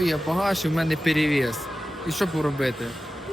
Я багаж, і в мене перевес. І що робити?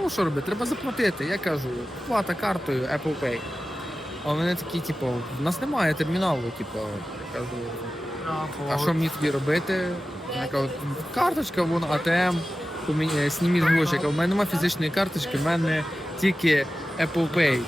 Ну що робити? Треба заплатити. Я кажу, плата картою Apple Pay. А вони такі, типу, в нас немає терміналу, типу, я кажу, а що мені тоді робити? Я кажу, карточка, вон АТМ, е, зніміть гроші. У мене немає фізичної карточки, в мене тільки Apple Pay.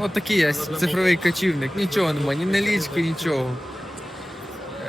От такий я цифровий кочівник, нічого немає, ні налічки, нічого.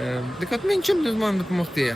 Е, так от ми нічим не зможемо допомогти.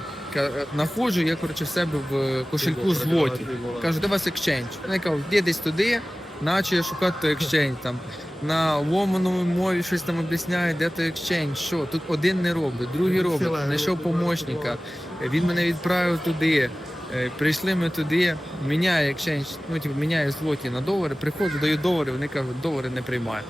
Находжу, я коротше в себе в кошельку злоті. Кажу, де вас екшенж? Вони кажуть, де десь туди, наче шукати той екшенж там. На ломаному мові щось там об'ясняє, де той екшенж, що тут один не робить, другий робить, знайшов помощника, він мене відправив туди. Е, Прийшли ми туди, міняє екшенж, ну типу міняє злоті на долари, приходжу, даю долари, вони кажуть, долари не приймаю.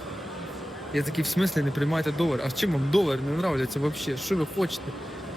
Я такий, в смислі не приймаєте долар? А в чим вам долар не нравляться взагалі? Що ви хочете?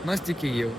У нас тільки євро.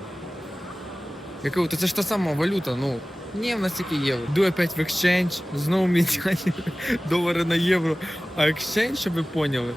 Я кажу, то це ж та сама валюта, ну. Ні, в нас тільки євро. Йду опять в екшенж, знову міняю долари на євро. А екшенж, щоб ви поняли,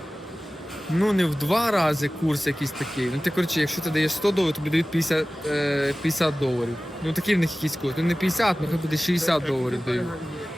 ну не в два рази курс якийсь такий. Ну ти коротше, якщо ти даєш 100 доларів, тобі дають 50, е, 50 доларів. Ну такий в них якийсь курс. Ну не 50, ну хай буде 60 доларів дають.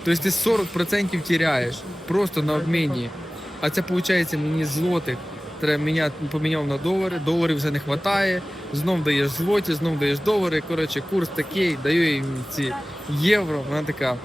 Тобто ти 40% тіряєш просто на обміні. А це виходить мені злотих. Треба міняти, поміняв на долари, доларів вже не вистачає, знов даєш злоті, знов даєш долари. Коротше, курс такий, даю їм ці євро. Вона така.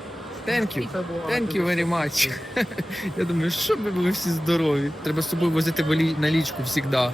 Thank you, thank you very much. Я думаю, що ви були всі здорові. Треба з собою возити налічку завжди.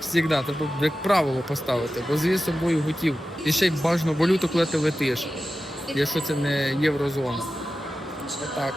Всігда, треба як правило поставити. Возви з собою готів. І ще й бажано валюту, коли ти летиш. Якщо це не єврозона. Отак.